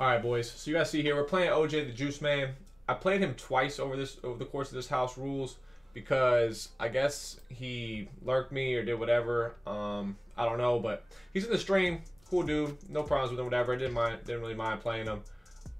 All right, boys. So you guys see here, we're playing OJ the Juice Man. I played him twice over this over the course of this house rules because I guess he lurked me or did whatever. Um, I don't know, but he's in the stream. Cool dude, no problems with him, whatever. I didn't mind, didn't really mind playing him.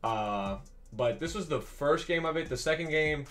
Uh, but this was the first game of it. The second game,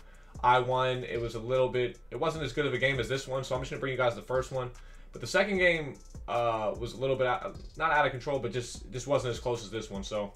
I won. It was a little bit. It wasn't as good of a game as this one, so I'm just gonna bring you guys the first one. But the second game uh, was a little bit out, not out of control, but just just wasn't as close as this one. So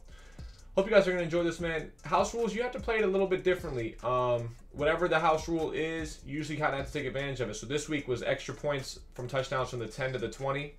Hope you guys are going to enjoy this, man. House rules, you have to play it a little bit differently. Um, whatever the house rule is, you usually kind of have to take advantage of it. So this week was extra points from touchdowns from the 10 to the 20.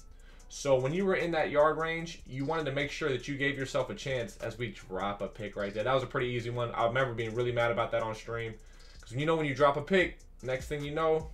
So when you were in that yard range, you wanted to make sure that you gave yourself a chance as we drop a pick right there. That was a pretty easy one. I remember being really mad about that on stream. Because you know when you drop a pick, next thing you know,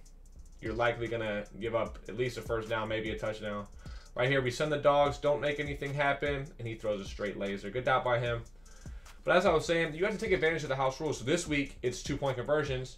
you're likely going to give up at least a first down, maybe a touchdown. Right here, we send the dogs, don't make anything happen, and he throws a straight laser. Good dot by him. But as I was saying, you have to take advantage of the house rules. So this week, it's two-point conversions.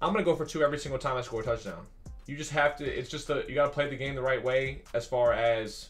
I'm going to go for two every single time I score a touchdown. You just have to, it's just the, you got to play the game the right way as far as,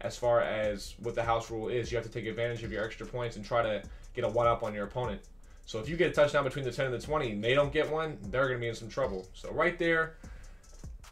as far as what the house rule is. You have to take advantage of your extra points and try to get a one-up on your opponent. So if you get a touchdown between the 10 and the 20 and they don't get one, they're going to be in some trouble. So right there,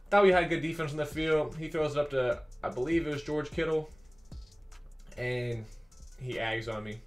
Thought we had good defense in the field. He throws it up to, I believe it was George Kittle. And he ags on me.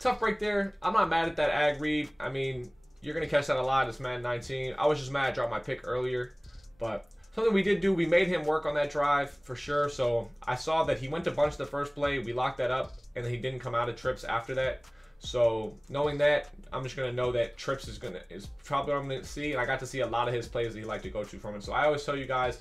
Tough break there. I'm not mad at that ag read. I mean, you're going to catch that a lot. It's Madden 19. I was just mad I dropped my pick earlier. But something we did do, we made him work on that drive for sure. So I saw that he went to bunch the first play. We locked that up. And he didn't come out of trips after that. So knowing that, I'm just gonna know that Trips is gonna is probably what I'm gonna see, and I got to see a lot of his plays that he liked to go to from him. So I always tell you guys,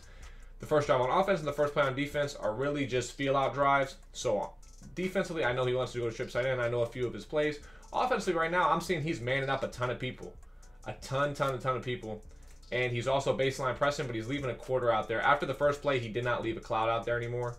the first drive on offense and the first play on defense are really just feel out drives. So defensively, I know he wants to go to Trips side and I know a few of his plays. Offensively, right now, I'm seeing he's manning up a ton of people, a ton, ton, a ton of people. And he's also baseline pressing, but he's leaving a quarter out there. After the first play, he did not leave a cloud out there anymore,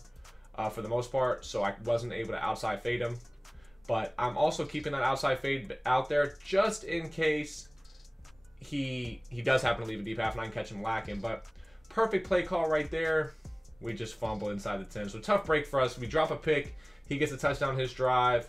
uh, for the most part. So I wasn't able to outside fade him. But I'm also keeping that outside fade out there just in case he he does happen to leave a deep half and I can catch him lacking. But perfect play call right there. We just fumble inside the 10. So tough break for us. We drop a pick. He gets a touchdown his drive.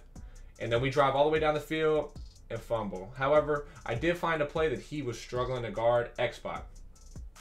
And then we drive all the way down the field and fumble. However, I did find a play that he was struggling to guard X-Spot.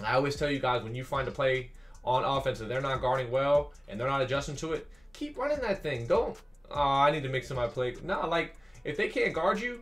I always tell you guys, when you find a play on offense that they're not guarding well and they're not adjusting to it, keep running that thing. Don't oh, I need to mix in my play. No, like, if they can't guard you,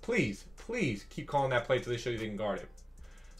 please, please keep calling that play till they show you they can guard it.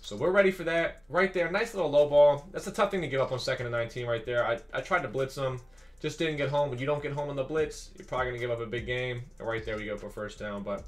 So we're ready for that. Right there, nice little low ball. That's a tough thing to give up on second and 19 right there. I, I tried to blitz them. Just didn't get home. When you don't get home on the blitz, you're probably going to give up a big game. And right there we go for first down. But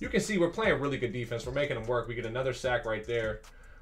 you can see we're playing really good defense. We're making them work. We get another sack right there.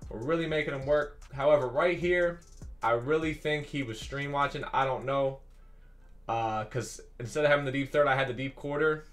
We're really making them work. However, right here, I really think he was stream watching. I don't know. Because uh, instead of having the deep third, I had the deep quarter.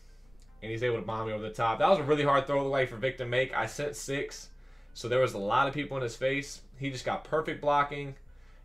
And he's able to bomb me over the top. That was a really hard throw away for Vick to make. I sent six. So there was a lot of people in his face. He just got perfect blocking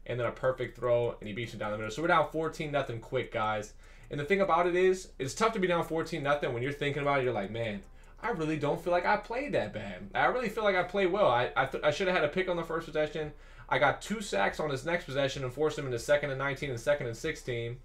and then a perfect throw, and he beats him down the middle. So we're down 14 nothing quick, guys. And the thing about it is, it's tough to be down 14 nothing when you're thinking about it. You're like, man, I really don't feel like I played that bad. I really feel like I played well. I I, I should have had a pick on the first possession. I got two sacks on his next possession and forced him into second and 19 and second and 16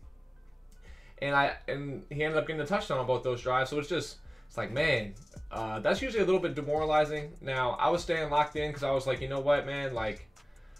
and I and he ended up getting a touchdown on both those drives. So it's just it's like man, uh, that's usually a little bit demoralizing. Now I was staying locked in because I was like, you know what, man, like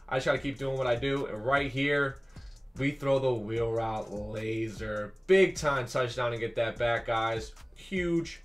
I just gotta keep doing what I do. And right here, we throw the wheel route laser, big time touchdown and get that back, guys. Huge.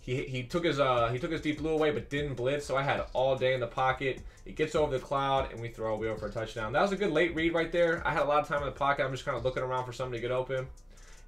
He, he took his uh he took his deep blue away but didn't blitz so I had all day in the pocket. It gets over the cloud and we throw a wheel for a touchdown. That was a good late read right there. I had a lot of time in the pocket. I'm just kind of looking around for somebody to get open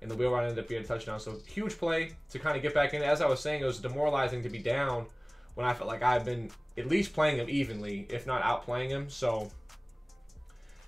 and the wheel route ended up being a touchdown. So huge play to kind of get back in. As I was saying, it was demoralizing to be down when I felt like I've been at least playing him evenly, if not outplaying him. So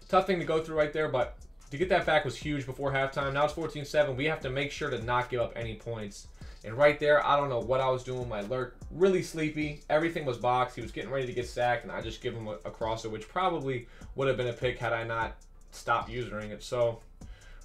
tough thing to go through right there, but to get that back was huge before halftime. Now it's 14-7. We have to make sure to not give up any points. And right there, I don't know what I was doing. My lurk really sleepy. Everything was boxed. He was getting ready to get sacked, and I just give him a, a crosser, which probably would have been a pick had I not stopped using it. So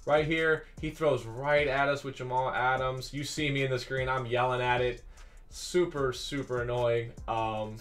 Right here, he throws right at us with Jamal Adams. You see me in the screen. I'm yelling at it. Super, super annoying. Um,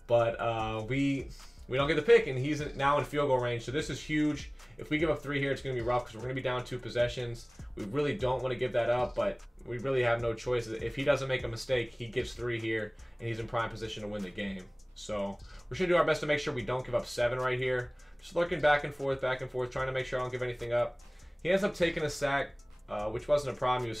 but uh, we we don't get the pick, and he's now in field goal range. So this is huge. If we give up three here, it's going to be rough because we're going to be down two possessions. We really don't want to give that up, but we really have no choice. If he doesn't make a mistake, he gets three here, and he's in prime position to win the game. So going to do our best to make sure we don't give up seven right here. Just looking back and forth, back and forth, trying to make sure I don't give anything up. He ends up taking a sack, uh, which wasn't a problem. He was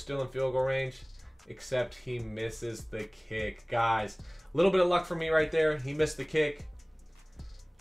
still in field goal range, except he misses the kick. Guys, a little bit of luck for me right there. He missed the kick.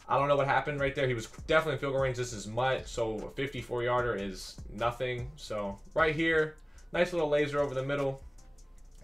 I don't know what happened right there. He was definitely in field goal range. This is MUT, so a 54 yarder is nothing. So right here, nice little laser over the middle.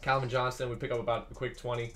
Calvin Johnson would pick up about a quick 20.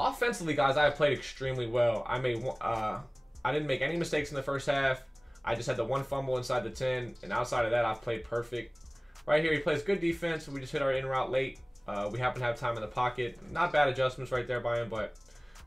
Offensively, guys, I have played extremely well. I made uh, I didn't make any mistakes in the first half. I just had the one fumble inside the 10, and outside of that, I've played perfect. Right here, he plays good defense. We just hit our in route late. Uh, we happen to have time in the pocket. Not bad adjustments right there by him, but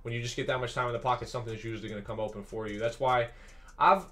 when you just get that much time in the pocket, something's usually going to come open for you. That's why I've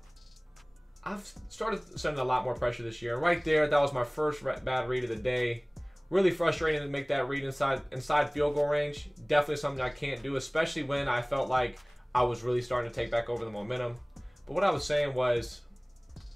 I've started sending a lot more pressure this year. And right there, that was my first bad read of the day. Really frustrating to make that read inside inside field goal range. Definitely something I can't do, especially when I felt like I was really starting to take back over the momentum. But what I was saying was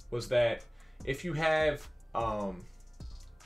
was that if you have um,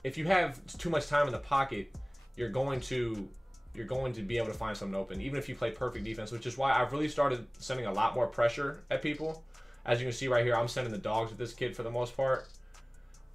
if you have too much time in the pocket, you're going to you're going to be able to find something open, even if you play perfect defense, which is why I've really started sending a lot more pressure at people. As you can see right here, I'm sending the dogs with this kid for the most part.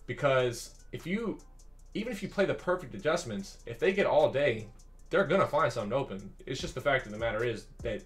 Because if you, even if you play the perfect adjustments, if they get all day, they're going to find something open. It's just the fact of the matter is that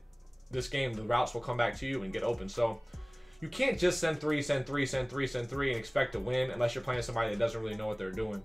this game, the routes will come back to you and get open. So you can't just send three, send three, send three, send three, and expect to win unless you're playing somebody that doesn't really know what they're doing.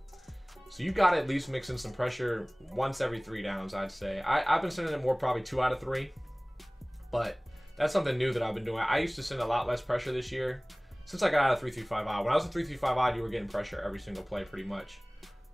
So you got to at least mix in some pressure once every three downs, I'd say. I, have been sending it more probably two out of three, but that's something new that I've been doing. I used to send a lot less pressure this year since I got out of 335 odd. When I was a 335 odd, you were getting pressure every single play pretty much.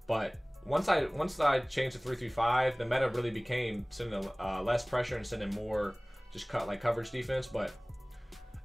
But once I once I changed to 335, the meta really became sending uh, less pressure and sending more just cut like coverage defense. But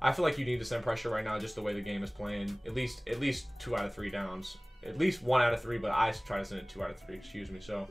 I feel like you need to send pressure right now, just the way the game is playing. At least at least two out of three downs at least one out of three, but I try to send it two out of three, excuse me. So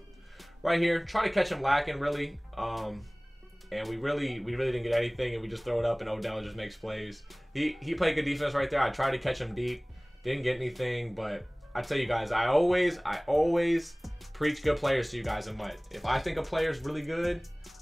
right here, try to catch him lacking really. Um, and we really we really didn't get anything and we just throw it up and Odell just makes plays. He he played good defense right there. I tried to catch him deep. Didn't get anything, but I tell you guys, I always I always preach good players to you guys in MUT. If I think a player's really good,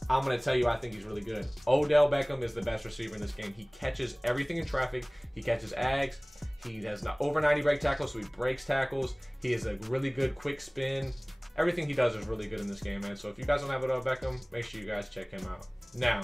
I'm going to tell you I think he's really good. Odell Beckham is the best receiver in this game. He catches everything in traffic. He catches ags. He has over 90 break tackles, so he breaks tackles. He has a really good quick spin. Everything he does is really good in this game, man. So if you guys don't have Odell Beckham, make sure you guys check him out. Now,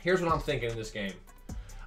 here's what I'm thinking in this game.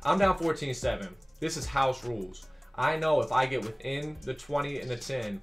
I'm down 14-7. This is house rules. I know if I get within the 20 and the 10,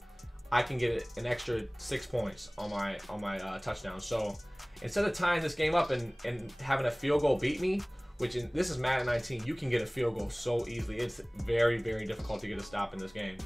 I can get an extra six points on my on my uh, touchdown. So instead of tying this game up and, and having a field goal beat me, which in, this is Madden 19, you can get a field goal so easily. It's very, very difficult to get a stop in this game.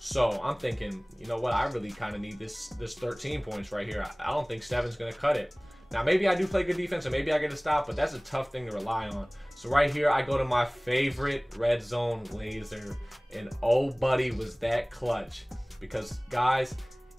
So I'm thinking, you know what? I really kind of need this this 13 points right here. I, I don't think seven's going to cut it. Now, maybe I do play good defense and maybe I get a stop, but that's a tough thing to rely on. So right here, I go to my favorite red zone laser. And oh, buddy, was that clutch. Because, guys,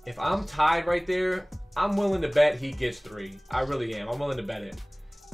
if I'm tied right there, I'm willing to bet he gets three. I really am. I'm willing to bet it.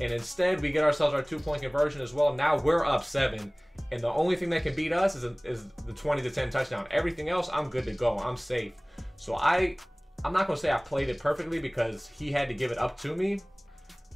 And instead, we get ourselves our two-point conversion as well. Now we're up seven. And the only thing that can beat us is, a, is the 20 to 10 touchdown. Everything else, I'm good to go. I'm safe. So I, I'm not going to say I played it perfectly because he had to give it up to me.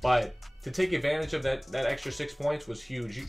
But to take advantage of that, that extra six points was huge.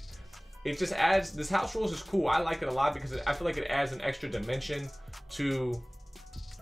It just adds, this house rules is cool. I like it a lot because I feel like it adds an extra dimension to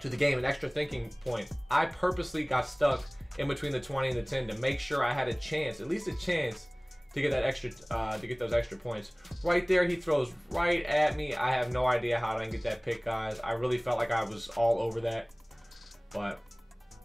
to the game, an extra thinking point. I purposely got stuck in between the 20 and the 10 to make sure I had a chance, at least a chance, to get that extra, uh, to get those extra points. Right there, he throws right at me. I have no idea how I didn't get that pick, guys. I really felt like I was all over that. But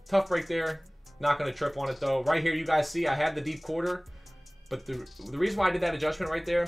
tough break there. Not going to trip on it, though. Right here, you guys see I had the deep quarter. But the, the reason why I did that adjustment right there,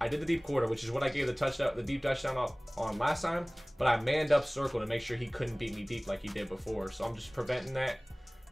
I did the deep quarter, which is what I gave the touchdown, the deep touchdown on last time. But I manned up circle to make sure he couldn't beat me deep like he did before. So I'm just preventing that.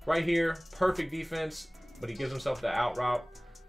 Right here, perfect defense, but he gives himself the out route.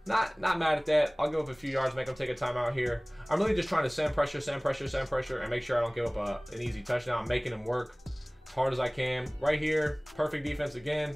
Not not mad at that. I'll give up a few yards, make him take a timeout here. I'm really just trying to send pressure, send pressure, send pressure, and make sure I don't give up a, an easy touchdown. I'm making him work as hard as I can. Right here, perfect defense again.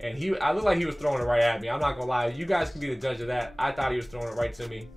And he, I look like he was throwing it right at me. I'm not gonna lie. You guys can be the judge of that. I thought he was throwing it right to me.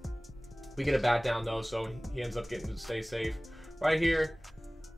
We get a bat down though, so he ends up getting to stay safe. Right here,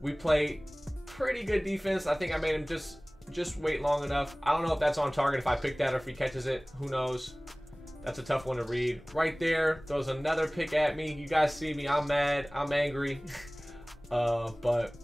we play pretty good defense. I think I made him just just wait long enough. I don't know if that's on target, if I pick that or if he catches it. Who knows? That's a tough one to read. Right there, throws another pick at me. You guys see me. I'm mad. I'm angry. uh, but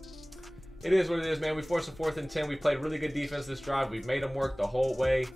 it is what it is, man. We forced a fourth and 10. We played really good defense this drive. We've made them work the whole way.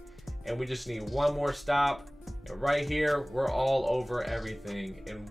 And we just need one more stop. Right here, we're all over everything. And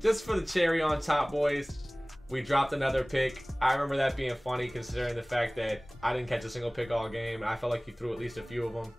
just for the cherry on top, boys, we dropped another pick. I remember that being funny considering the fact that I didn't catch a single pick all game. I felt like you threw at least a few of them.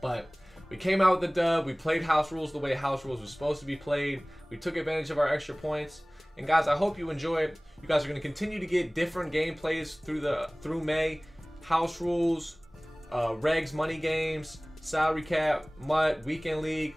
But we came out with the dub. We played house rules the way house rules were supposed to be played. We took advantage of our extra points. And guys, I hope you enjoy it. You guys are going to continue to get different gameplays through the through May. House rules, uh, regs, money games, salary cap, MUT, weekend league.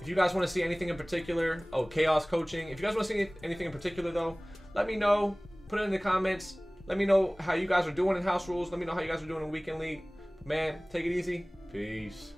If you guys want to see anything in particular, oh, KAus coaching. If you guys want to see anything in particular though, let me know. Put it in the comments. Let me know how you guys are doing in house rules. Let me know how you guys are doing in weekend league. Man, take it easy. Peace.